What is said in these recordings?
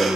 You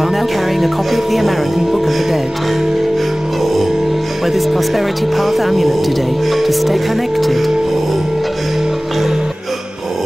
are now carrying a copy of the American Book of the Dead. Wear this Prosperity Path amulet today to stay connected.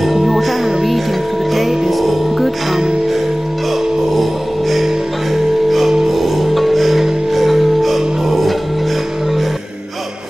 Your reading for the day is Good.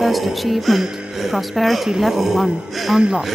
First achievement, Prosperity Level 1, unlocked.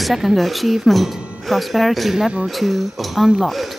Second achievement, Prosperity Level 2, unlocked.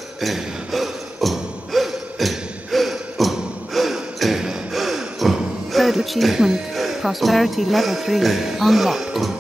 Third achievement, Prosperity Level 3, unlocked.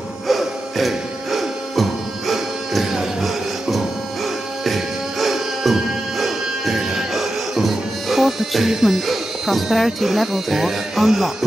Fourth achievement, Prosperity Level 4, unlocked.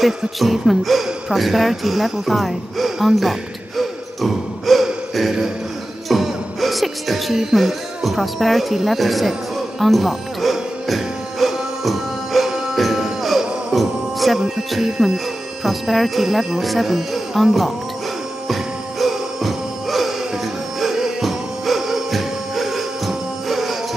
Fifth achievement, Prosperity Level 5, unlocked. Sixth achievement, Prosperity Level 6, unlocked. Seventh achievement, Prosperity Level 7, unlocked.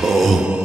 Oh.